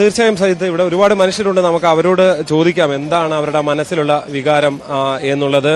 തീർച്ചയായും സജിത്ത് ഇവിടെ ഒരുപാട് മനുഷ്യരുണ്ട്. നമുക്ക് അവരോട് ചോദിക്കാം എന്താണ് അവരുടെ മനസ്സിലുള്ള വികാരം എന്നുള്ളത്.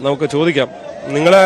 നമുക്ക് ചോദിക്കാം. നിങ്ങളെ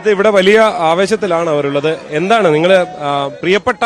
ഇത് ഇവിടെ വലിയ ആവേശത്തിലാണ് അവരുള്ളത്. എന്താണ് നിങ്ങൾ പ്രിയപ്പെട്ട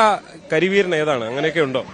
കരിവീരൻ ഏതാണ്? അങ്ങനെയൊക്കെ ഉണ്ടോ?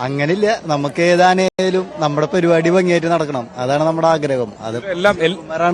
അങ്ങനില്ല. നമുക്ക് ഏതാണേലും നമ്മുടെ പരിപാടി ഭംഗിയായിട്ട് നടക്കണം. അതാണ് നമ്മുടെ ആഗ്രഹം. അത് എല്ലാം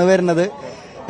വരുന്നത്.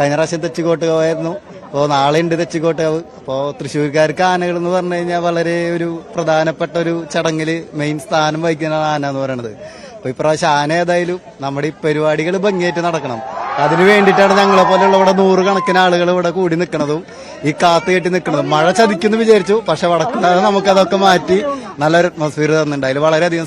കഴിഞ്ഞ പ്രാവശ്യം തെച്ചിക്കോട്ടുകാവായിരുന്നു അപ്പോൾ നാളെ ഉണ്ട് തെച്ചിക്കോട്ടാവ് അപ്പോൾ തൃശ്ശൂർക്കാർക്ക് ആനകൾ എന്ന് പറഞ്ഞു കഴിഞ്ഞാൽ വളരെ ഒരു പ്രധാനപ്പെട്ട ഒരു ചടങ്ങിൽ മെയിൻ സ്ഥാനം വഹിക്കുന്ന ആന എന്ന് പറയുന്നത് അപ്പോൾ ഇപ്രാവശ്യം ആന ഏതായാലും നമ്മുടെ ഈ പരിപാടികൾ ഭംഗിയായിട്ട് നടക്കണം. അതിനു വേണ്ടിയിട്ടാണ് ഞങ്ങളെ പോലെയുള്ള ഇവിടെ നൂറുകണക്കിന് ആളുകൾ ഇവിടെ കൂടി നിൽക്കുന്നതും ഈ കാത്തു കെട്ടി നിൽക്കുന്നതും. മഴ ചതിക്കുന്നു വിചാരിച്ചു പക്ഷെ വടക്കുന്നത് നമുക്ക് അതൊക്കെ മാറ്റി നല്ലൊരു അറ്റ്മോസ്ഫിയർ തന്നിട്ടുണ്ട്. അതിൽ വളരെയധികം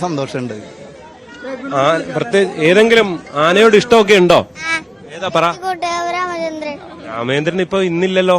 സന്തോഷമുണ്ട്. ഏതെങ്കിലും ആനയോട് ഇഷ്ടമൊക്കെ ഉണ്ടോ? ഏതാ പറ. രാമേന്ദ്രൻ ഇപ്പൊ ഇന്നില്ലല്ലോ.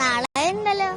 നാളെ ഉണ്ടല്ലോ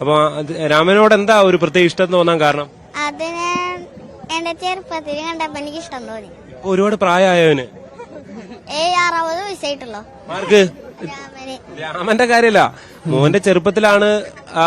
അപ്പൊ അത് രാമനോട് എന്താ ഒരു പ്രത്യേക ഇഷ്ടം തോന്നാൻ കാരണം? അതിന് എന്റെ ചെറുപ്പത്തിൽ കണ്ടപ്പോ എനിക്ക് ഇഷ്ടം തോന്നി. ഇപ്പൊ ഒരുപാട് പ്രായമായവന് ഏയ് അറുപത് വയസ്സായിട്ടുള്ളോ. മാർക്ക്? രാമന്. രാമന്റെ കാര്യല്ല. മോന്റെ ചെറുപ്പത്തിലാണ് ആ,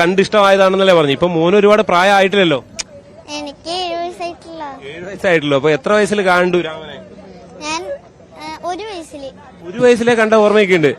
കണ്ടിഷ്ടമായതാണെന്നല്ലേ പറഞ്ഞു ഇപ്പൊ മോന് ഒരുപാട് പ്രായമായിട്ടില്ലല്ലോ. എനിക്ക് ഏഴ് വയസ്സായിട്ടുള്ളോ. ഏഴ് വയസ്സായിട്ടുള്ളൂ. അപ്പൊ എത്ര വയസ്സിൽ കാണണ്ടു രാമനെ? ഒരു വയസ്സിൽ. ഒരു വയസ്സിലെ കണ്ട ഓർമ്മയൊക്കെ ഉണ്ട്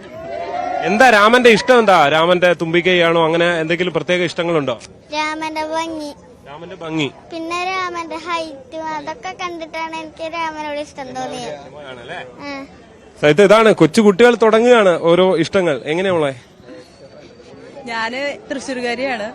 എന്താ രാമന്റെ ഇഷ്ടം എന്താ? രാമന്റെ തുമ്പിക്കൈയാണോ? അങ്ങനെ എന്തെങ്കിലും പ്രത്യേക ഇഷ്ടങ്ങളുണ്ടോ? രാമന്റെ ഭംഗി. രാമന്റെ ഭംഗി. പിന്നെ രാമന്റെ ഹൈറ്റ് അതൊക്കെ കണ്ടിട്ടാണ് എനിക്ക് രാമനോട് ഇഷ്ടം തോന്നിയത്. സഹിത്ത് ഇതാണ് കൊച്ചു കുട്ടികൾ തുടങ്ങുകയാണ് ഓരോ ഇഷ്ടങ്ങൾ. എങ്ങനെയാ ഞാൻ തൃശ്ശൂർകാരിയാണ്.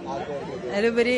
അതിലുപരി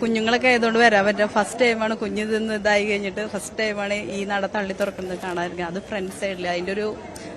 കുഞ്ഞുങ്ങളൊക്കെ ആയതുകൊണ്ട് വരാൻ പറ്റും ഫസ്റ്റ് ടൈമാണ് കുഞ്ഞു നിന്ന് ഇതായി കഴിഞ്ഞിട്ട് ഫസ്റ്റ് ടൈമാണ് ഈ നട തള്ളി തുറക്കുന്നത് കാണാതിരിക്കുക അത് ഫ്രണ്ട് സൈഡിൽ അതിന്റെ ഒരു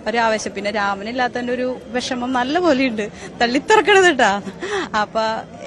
ഒരു ആവശ്യം പിന്നെ രാമനില്ലാത്തതിന്റെ ഒരു വിഷമം നല്ല പോലെയുണ്ട് തള്ളി തുറക്കണത് കേട്ടാ. അപ്പൊ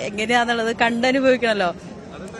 എങ്ങനെയാന്നുള്ളത് കണ്ടനുഭവിക്കണല്ലോ.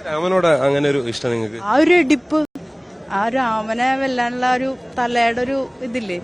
രാമനോട് അങ്ങനെ ഒരു ഇഷ്ടം നിങ്ങൾക്ക്? ആ ഒരു ഡിപ്പ് ആ രാമനെ വെല്ലാനുള്ള ഒരു തലയുടെ ഒരു ഇതില്ലേ?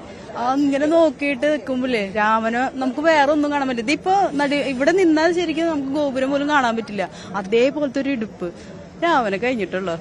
ഇങ്ങനെ നോക്കിയിട്ട് നിൽക്കുമ്പോഴേ രാമന് നമുക്ക് വേറെ ഒന്നും കാണാൻ പറ്റില്ല. ഇതിപ്പോ നടി ഇവിടെ നിന്നാൽ ശരിക്കും നമുക്ക് ഗോപുരം പോലും കാണാൻ പറ്റില്ല. അതേപോലത്തെ ഒരു ഇടുപ്പ് രാമനെ കഴിഞ്ഞിട്ടുള്ള.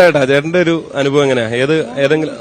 ചേട്ടാ ചേട്ടന്റെ ഒരു അനുഭവം എങ്ങനെയാ? ഏത് ഏതെങ്കിലും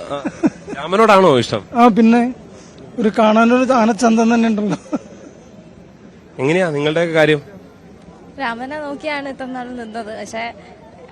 രാമനോടാണോ ഇഷ്ടം? ആ പിന്നെ ഒരു കാണാനൊരു ആനച്ചന്തം തന്നെ ഉണ്ടല്ലോ. എങ്ങനെയാ നിങ്ങളുടെ കാര്യം? രാമനെ നോക്കിയാണ് ഇത്ര നാൾ നിന്നത്. പക്ഷെ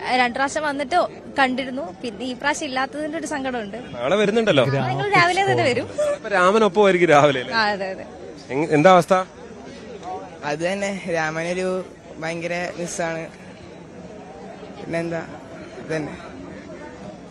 രണ്ടു പ്രാവശ്യം വന്നിട്ട് കണ്ടിരുന്നു. പിന്നെ ഈ പ്രാവശ്യം ഇല്ലാത്തതിന്റെ ഒരു സങ്കടമുണ്ട്. നാളെ വരുന്നുണ്ടല്ലോ. നിങ്ങൾ രാവിലെ തന്നെ വരും. ഇപ്പൊ രാമനൊപ്പമായിരിക്കും രാവിലെ? ആ അതെ അതെ. എങ്- എന്താ അവസ്ഥ? അത് തന്നെ. രാമനൊരു ഭയങ്കര മിസ്സാണ്. പിന്നെന്താ? തന്നെ.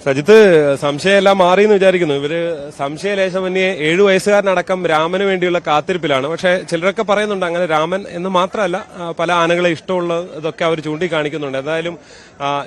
സജിത്ത് സംശയമെല്ലാം മാറി എന്ന് വിചാരിക്കുന്നു. ഇവർ സംശയലേശമന്യേ ഏഴു വയസ്സുകാരനടക്കം രാമന് വേണ്ടിയുള്ള കാത്തിരിപ്പിലാണ്. പക്ഷെ ചിലരൊക്കെ പറയുന്നുണ്ട് അങ്ങനെ രാമൻ എന്ന് മാത്രമല്ല പല ആനകളെ ഇഷ്ടമുള്ള ഇതൊക്കെ അവർ ചൂണ്ടിക്കാണിക്കുന്നുണ്ട്. എന്തായാലും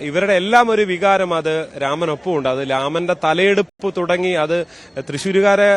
ഇവരുടെ എല്ലാം ഒരു വികാരം അത് രാമനൊപ്പമുണ്ട്. അത് രാമന്റെ തലയെടുപ്പ് തുടങ്ങി അത് തൃശ്ശൂരുകാരെ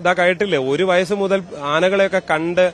ഇതാ കയറ്റില്ലേ ഒരു വയസ്സ് മുതൽ ആനകളെയൊക്കെ കണ്ട്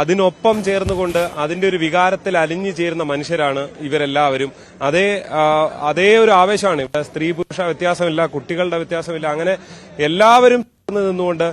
അതിനൊപ്പം ചേർന്നുകൊണ്ട് അതിന്റെ ഒരു വികാരത്തിൽ അലിഞ്ഞു ചേരുന്ന മനുഷ്യരാണ് ഇവരെല്ലാവരും. അതേ അതേ ഒരു ആവേശമാണ്. സ്ത്രീ പുരുഷ വ്യത്യാസമില്ല കുട്ടികളുടെ വ്യത്യാസമില്ല അങ്ങനെ എല്ലാവരും നിന്നുകൊണ്ട്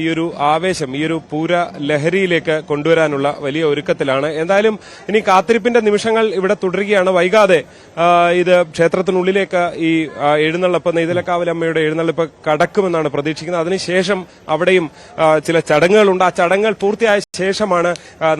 ഈ ഒരു ആവേശം ഈ ഒരു പൂര ലഹരിയിലേക്ക് കൊണ്ടുവരാനുള്ള വലിയ ഒരുക്കത്തിലാണ്. എന്തായാലും ഇനി കാത്തിരിപ്പിന്റെ നിമിഷങ്ങൾ ഇവിടെ തുടരുകയാണ്. വൈകാതെ ഇത് ക്ഷേത്രത്തിനുള്ളിലേക്ക് ഈ എഴുന്നള്ളപ്പ് നെയ്തലക്കാവലമ്മയുടെ എഴുന്നള്ളിപ്പ് കടക്കുമെന്നാണ് പ്രതീക്ഷിക്കുന്നത്. അതിനുശേഷം അവിടെയും ചില ചടങ്ങുകളുണ്ട്. ആ ചടങ്ങുകൾ പൂർത്തിയായ ശേഷമാണ്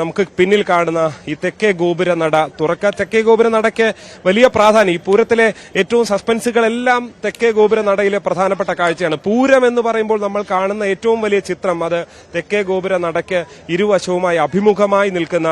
നമുക്ക് പിന്നിൽ കാണുന്ന ഈ തെക്കേ ഗോപുര നട തുറക്ക തെക്കേ ഗോപുര നടയ്ക്ക് വലിയ പ്രാധാന്യം. ഈ പൂരത്തിലെ ഏറ്റവും സസ്പെൻസുകളെല്ലാം തെക്കേ ഗോപുര നടയിലെ പ്രധാനപ്പെട്ട കാഴ്ചയാണ്. പൂരം എന്ന് പറയുമ്പോൾ നമ്മൾ കാണുന്ന ഏറ്റവും വലിയ ചിത്രം അത് തെക്കേ ഗോപുര നടയ്ക്ക് ഇരുവശവുമായി അഭിമുഖമായി നിൽക്കുന്ന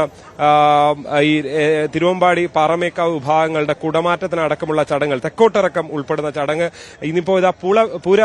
ഈ തിരുവമ്പാടി പാറമേക്കാവ് വിഭാഗങ്ങളുടെ കുടമാറ്റത്തിനടക്കമുള്ള ചടങ്ങുകൾ. തെക്കോട്ടിറക്കം ഉൾപ്പെടുന്ന ചടങ്ങ്. ഇനിയിപ്പോ ഇതാ പൂള പൂര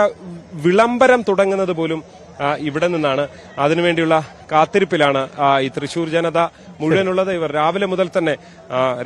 വിളംബരം തുടങ്ങുന്നത് പോലും ഇവിടെ നിന്നാണ്. അതിനുവേണ്ടിയുള്ള കാത്തിരിപ്പിലാണ് ഈ തൃശൂർ ജനത മുഴുവനുള്ളത്. ഇവർ രാവിലെ മുതൽ തന്നെ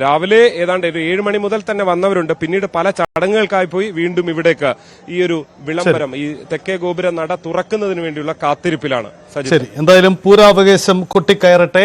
രാവിലെ ഏതാണ്ട് ഒരു ഏഴ് മണി മുതൽ തന്നെ വന്നവരുണ്ട്. പിന്നീട് പല ചടങ്ങുകൾക്കായി പോയി വീണ്ടും ഇവിടേക്ക് ഈ ഒരു വിളംബരം ഈ തെക്കേ ഗോപുര നട തുറക്കുന്നതിന് വേണ്ടിയുള്ള കാത്തിരിപ്പിലാണ്. ശരി എന്തായാലും പൂരാവകാശം കൊട്ടിക്കയറട്ടെ.